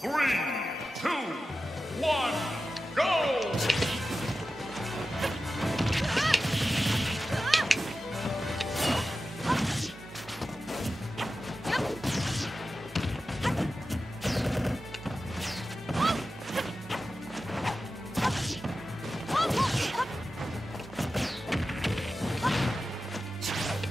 Three, two, one,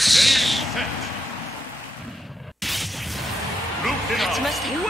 勝ちましたよ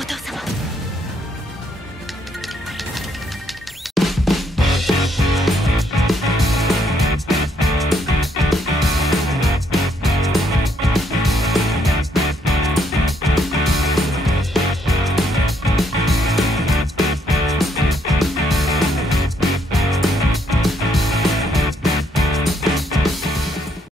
お父様。